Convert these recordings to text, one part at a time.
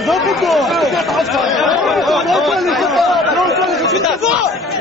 Zop, zop,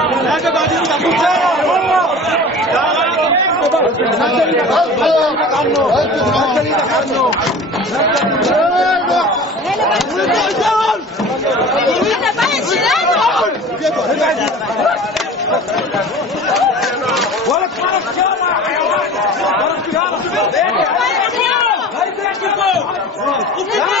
Yeah!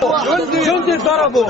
جندي ضربوا.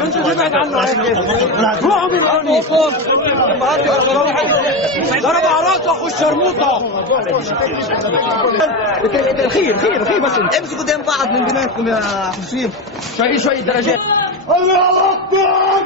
جندي ابعد عنه روحوا من هوني ضرب على راسه اخو الشرموطه خير خير خير بس امسكوا قدام بعض من بيناتكم يا حسين شوي شوي درجات الله اكبر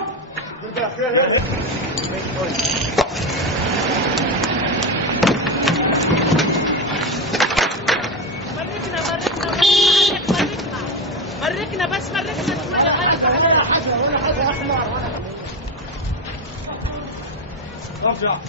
مركنا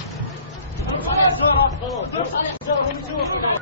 بس مركنا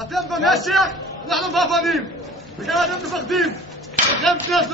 أتم بنشح نحن ما فاهمين بجانب مفقدين خمس ناس